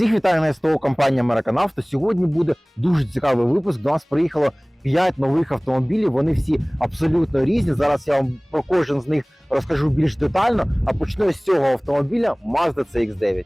Всіх вітаю на СТО компанія Американавто. Сьогодні буде дуже цікавий випуск. До нас приїхало 5 нових автомобілів. Вони всі абсолютно різні. Зараз я вам про кожен з них розкажу більш детально. А почну з цього автомобіля Mazda CX-9.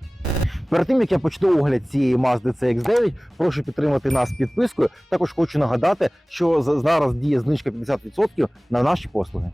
Перед тим як я почну огляд цієї Mazda CX-9, прошу підтримати нас підпискою. Також хочу нагадати, що зараз діє знижка 50% на наші послуги.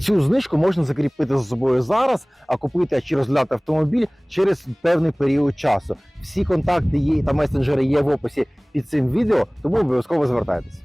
Цю знижку можна закріпити за собою зараз, а купити чи розглядати автомобіль через певний період часу. Всі контакти є та месенджери є в описі під цим відео, тому обов'язково звертайтесь.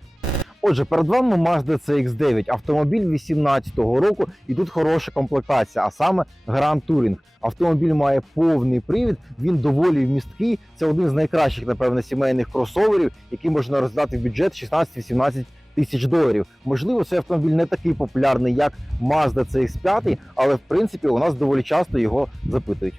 Отже, перед вами Mazda CX-9, автомобіль 18-го року, і тут хороша комплектація, а саме Grand Touring. Автомобіль має повний привід, він доволі вмісткий. Це один з найкращих, напевно, сімейних кросоверів, який можна роздати в бюджет 16-18 тисяч доларів. Можливо, цей автомобіль не такий популярний, як Mazda CX-5, але в принципі у нас доволі часто його запитують.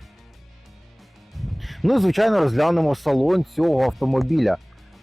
Ну і звичайно розглянемо салон цього автомобіля.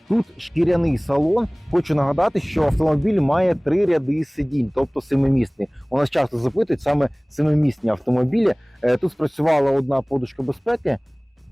Тут шкіряний салон. Хочу нагадати, що автомобіль має три ряди сидінь, тобто семимісний. У нас часто запитують саме семимісні автомобілі. Е, Тут спрацювала одна подушка безпеки,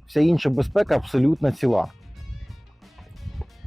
вся інша безпека абсолютно ціла.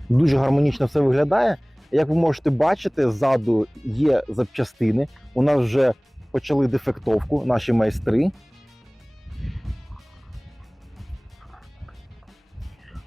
Дуже гармонічно все виглядає. Як ви можете бачити, ззаду є запчастини. У нас вже почали дефектовку наші майстри.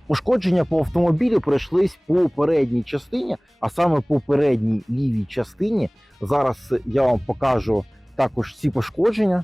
Ушкодження по автомобілю пройшлись по передній частині, а саме по передній лівій частині. Зараз я вам покажу також ці пошкодження.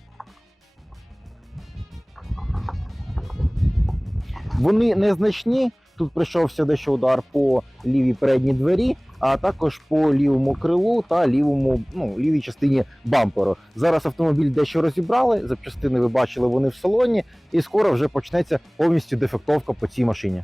Вони незначні. Тут прийшовся дещо удар по лівій передній двері, а також по лівому крилу та лівому, ну, лівій частині бамперу. Зараз автомобіль дещо розібрали. Запчастини ви бачили вони в салоні, і скоро вже почнеться повністю дефектовка по цій машині.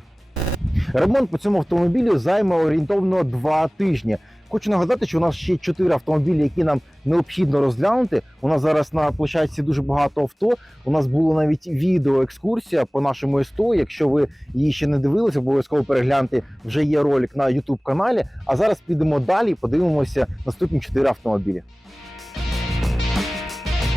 Ремонт по цьому автомобілю займе орієнтовно два тижні. Хочу нагадати, що у нас ще чотири автомобілі, які нам необхідно розглянути. У нас зараз на площадці дуже багато авто. У нас була навіть відеоекскурсія по нашому СТО. Якщо ви її ще не дивилися, обов'язково перегляньте. Вже є ролик на YouTube каналі. А зараз підемо далі і подивимося наступні чотири автомобілі.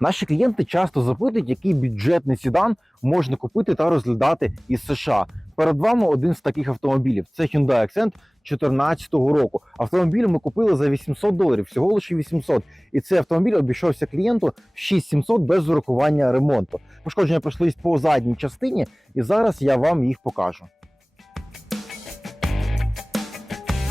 Наші клієнти часто запитують, який бюджетний седан можна купити та розглядати із США. Перед вами один з таких автомобілів. Це Hyundai Accent 2014 року. Автомобіль ми купили за 800 доларів, всього лише 800. І цей автомобіль обійшовся клієнту в 6700 без урахування ремонту. Пошкодження пройшлись по задній частині, і зараз я вам їх покажу.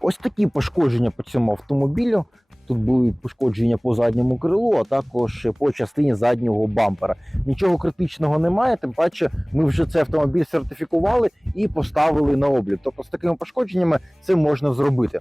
Ось такі пошкодження по цьому автомобілю. Тут будуть пошкодження по задньому крилу, а також по частині заднього бампера. Нічого критичного немає, тим паче ми вже цей автомобіль сертифікували і поставили на облік. Тобто з такими пошкодженнями це можна зробити.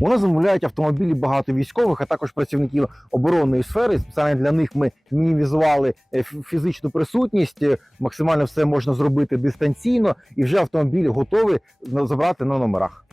У нас замовляють автомобілі багато військових, а також працівників оборонної сфери. Спеціально для них ми мінімізували е, фізичну присутність. е, Максимально все можна зробити дистанційно, і вже автомобіль готовий забрати на номерах.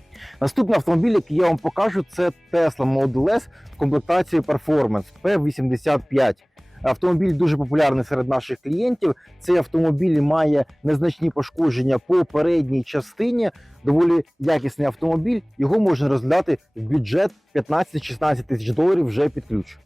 Наступний автомобіль, який я вам покажу, це Tesla Model S в комплектації Performance P85. Автомобіль дуже популярний серед наших клієнтів. Цей автомобіль має незначні пошкодження по передній частині. Доволі якісний автомобіль. Його можна розглядати в бюджет 15-16 тисяч доларів вже під ключ.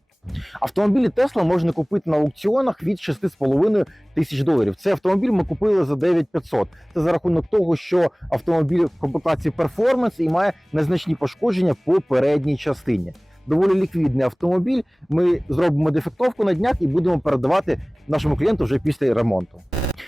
Автомобілі Tesla можна купити на аукціонах від 6,5 тисяч доларів. Цей автомобіль ми купили за 9500. Це за рахунок того, що автомобіль в комплектації Performance і має незначні пошкодження по передній частині. Доволі ліквідний автомобіль. Ми зробимо дефектовку на днях і будемо передавати нашому клієнту вже після ремонту.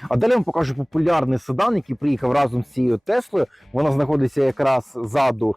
А далі вам покажу популярний седан, який приїхав разом з цією Теслою. Вона знаходиться якраз ззаду.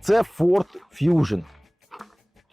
Це Ford Fusion.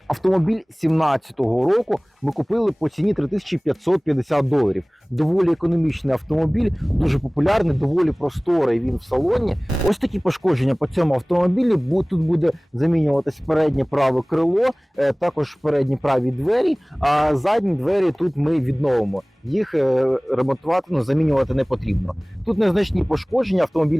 Автомобіль 17-го року ми купили по ціні 3550 доларів. Доволі економічний автомобіль, дуже популярний, доволі просторий він в салоні. Ось такі пошкодження по цьому автомобілі. Бу- Тут буде замінюватись переднє праве крило, е, також передні праві двері. А задні двері тут ми відновимо. Їх е, ремонтувати, ну замінювати не потрібно. Тут незначні пошкодження. Автомобіль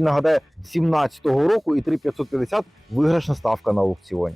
нагадає 17-го року і 3550 виграшна ставка на аукціоні.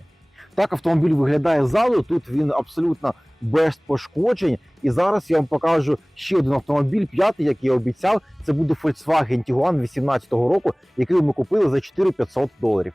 Так автомобіль виглядає ззаду. Тут він абсолютно без пошкоджень. І зараз я вам покажу ще один автомобіль, п'ятий, як я обіцяв. Це буде Volkswagen Tiguan 18-го року, який ми купили за 4500 доларів.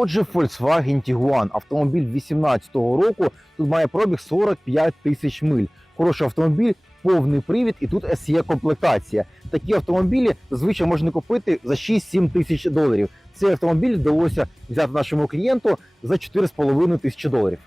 Отже, Volkswagen Tiguan, автомобіль 18-го року, тут має пробіг 45 тисяч миль. Хороший автомобіль, повний привід, і тут SE комплектація. Такі автомобілі зазвичай можна купити за 6-7 тисяч доларів. Цей автомобіль вдалося взяти нашому клієнту за 4,5 тисячі доларів.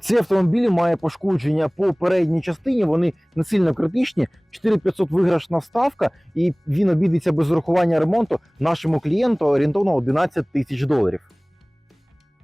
Цей автомобіль має пошкодження по передній частині, вони не сильно критичні. 4500 виграшна ставка, і він обійдеться без урахування ремонту нашому клієнту орієнтовно 11 тисяч доларів.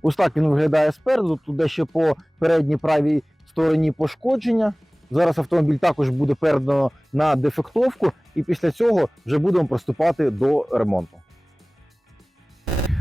Ось так він виглядає спереду. Тут дещо по передній правій стороні пошкодження. Зараз автомобіль також буде передано на дефектовку, і після цього вже будемо приступати до ремонту.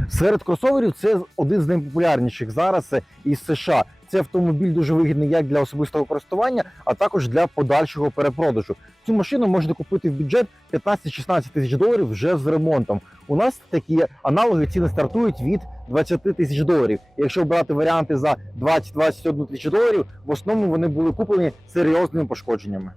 Серед кросоверів це один з найпопулярніших зараз із США. Цей автомобіль дуже вигідний як для особистого користування, а також для подальшого перепродажу. Цю машину можна купити в бюджет 15-16 тисяч доларів вже з ремонтом. У нас такі аналоги ціни стартують від 20 тисяч доларів. Якщо брати варіанти за 20-21 тисячу доларів, в основному вони були куплені серйозними пошкодженнями.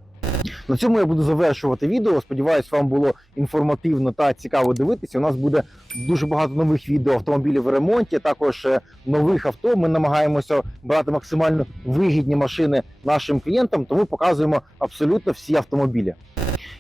На цьому я буду завершувати відео. Сподіваюсь, вам було інформативно та цікаво дивитися. У нас буде дуже багато нових відео автомобілів в ремонті, також е, нових авто. Ми намагаємося брати максимально вигідні машини нашим клієнтам, тому показуємо абсолютно всі автомобілі.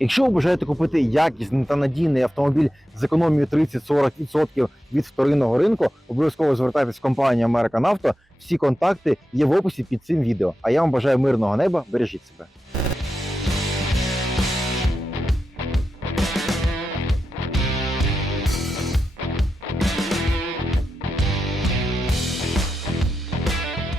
Якщо ви бажаєте купити якісний та надійний автомобіль з економією 30-40% від вторинного ринку, обов'язково звертайтесь в компанію American Auto. Всі контакти є в описі під цим відео. А я вам бажаю мирного неба, бережіть себе.